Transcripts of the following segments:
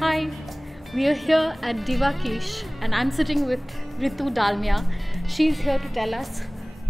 Hi, we are here at Diva Kitsch and I'm sitting with Ritu Dalmia. She's here to tell us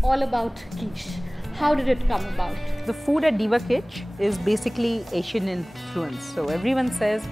all about Kitsch. How did it come about? The food at Diva Kitsch is basically Asian influence. So everyone says,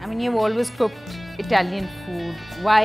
I mean, you've always cooked Italian food. Why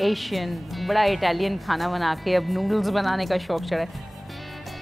Asian? Bada Italian खाना बना के अब noodles बनाने का शौक चढ़ा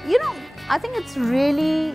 You know, I think it's really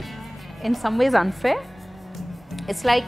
in some ways unfair. It's like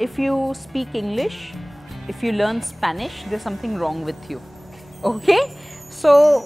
if you speak English, if you learn Spanish, there's something wrong with you. Okay? So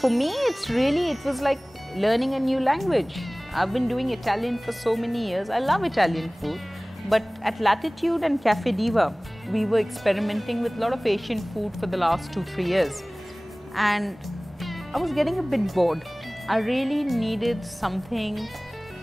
for me, it's really, it was like learning a new language. I've been doing Italian for so many years. I love Italian food. But at Latitude and Cafe Diva, we were experimenting with a lot of Asian food for the last two, three years. And I was getting a bit bored. I really needed something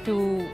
to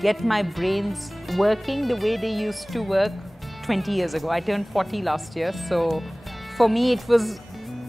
get my brains working the way they used to work 20 years ago. I turned 40 last year, so for me it was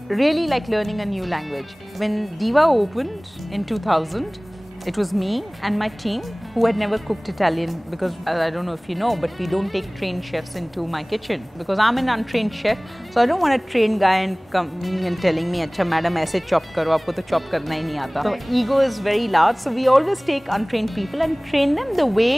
really like learning a new language. When Diva opened in 2000, it was me and my team who had never cooked Italian because uh, I don't know if you know, but we don't take trained chefs into my kitchen because I'm an untrained chef. So I don't want a trained guy and coming and telling me, "Acha madam, aise chop karo, aapko to chop karna hi nahi aata." So ego is very large. So we always take untrained people and train them the way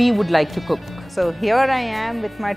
we would like to cook. So here I am with my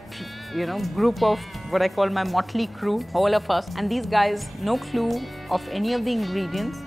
you know group of what I call my motley crew, all of us, and these guys no clue of any of the ingredients.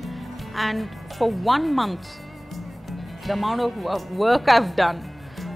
And for one month, the amount of work I've done.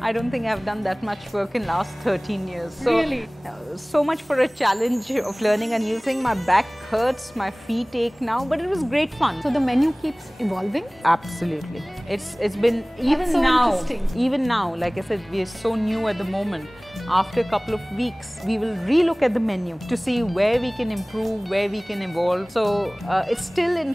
I don't think I've done that much work in last 13 years. So, really? Uh, so much for a challenge of learning a new thing. My back hurts, my feet ache now, but it was great fun. So the menu keeps evolving? Absolutely. It's it's been even so now, even now, like I said, we are so new at the moment. After a couple of weeks, we will relook at the menu to see where we can improve, where we can evolve. So uh, it's still in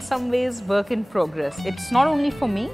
some ways work in progress. It's not only for me,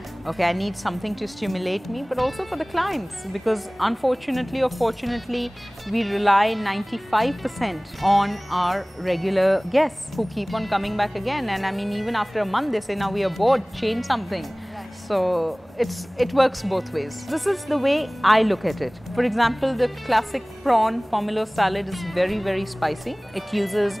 okay i need something to stimulate me but also for the clients because unfortunately or fortunately we rely 95% on our regular guests who keep on coming back again. And i mean even after a month they say now we are bored change something. So it's it works both ways. This is the way i look at it. For example the classic prawn pomelo salad is very very spicy. It uses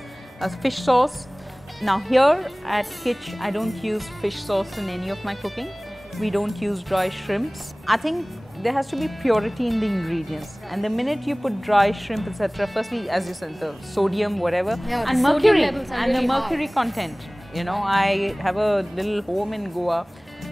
a fish sauce. Now here at Kitsch, I don't use fish sauce in any of my cooking we don't use dry shrimps. I think there has to be purity in the ingredients and the minute you put dry shrimp etc firstly as you said the sodium whatever yeah, and mercury and really the mercury high. content you know i have a little home in goa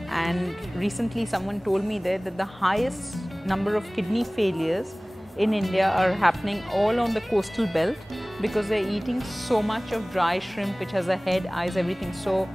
and recently someone told me there that the highest number of kidney failures in india are happening all on the coastal belt because they're eating so much of dry shrimp which has a head eyes everything so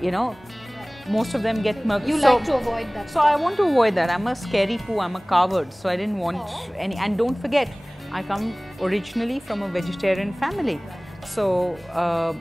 you know most of them get mercury. You so, like to avoid that. So stuff. I want to avoid that. I'm a scary poo. I'm a coward. So I didn't want Aww. any. And don't forget, I come originally from a vegetarian family. So uh,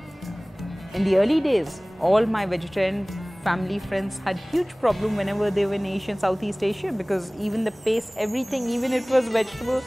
in the early days, all my vegetarian family friends had huge problem whenever they were in Asia, Southeast Asia, because even the paste, everything, even it was vegetables.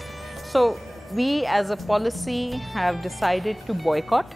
So we as a policy have decided to boycott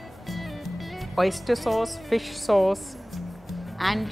oyster sauce, fish sauce, and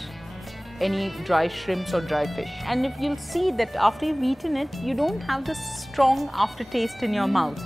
any dry shrimps or dry fish. And if you'll see that after you've eaten it, you don't have this strong aftertaste in your mouth.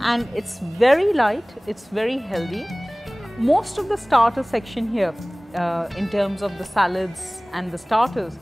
And it's very light, it's very healthy. Most of the starter section here, uh, in terms of the salads and the starters,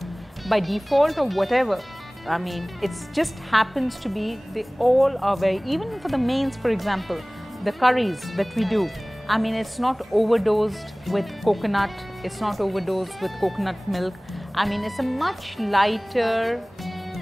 by default or whatever, I mean, it just happens to be, they all are very, even for the mains, for example, the curries that we do, I mean, it's not overdosed with coconut, it's not overdosed with coconut milk. I mean, it's a much lighter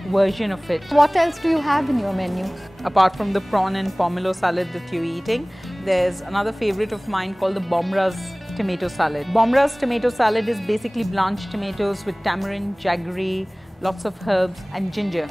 version of it. What else do you have in your menu? Apart from the prawn and pomelo salad that you're eating, there's another favorite of mine called the Bomra's tomato salad. Bomra's tomato salad is basically blanched tomatoes with tamarind, jaggery, lots of herbs and ginger.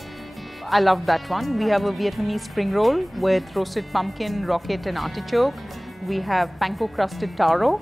I love that one. We have a Vietnamese spring roll with roasted pumpkin, rocket and artichoke we have panko crusted taro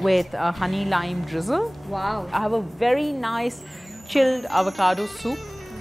with a honey lime drizzle. Wow. I have a very nice chilled avocado soup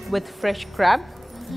with fresh crab.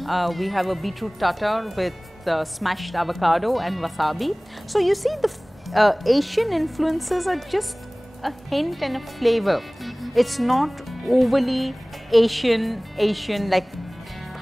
Uh, we have a beetroot tartar with uh, smashed avocado and wasabi. So you see the uh, Asian influences are just a hint and a flavor. It's not overly Asian, Asian like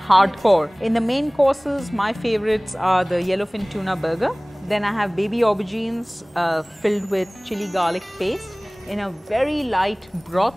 hardcore. In the main courses, my favorites are the yellowfin tuna burger. Then I have baby aubergines uh, filled with chili garlic paste in a very light broth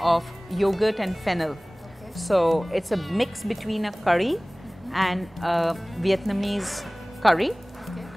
of yogurt and fennel. So it's a mix between a curry and a Vietnamese curry.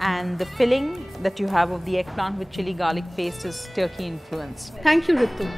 And the filling that you have of the eggplant with chili garlic paste is turkey influenced. Thank you, Ritu.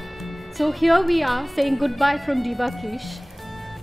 So here we are saying goodbye from Diva Kitsch.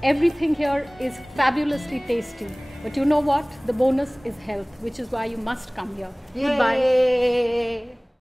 Everything here is fabulously tasty. But you know what? The bonus is health, which is why you must come here. Goodbye. Yay.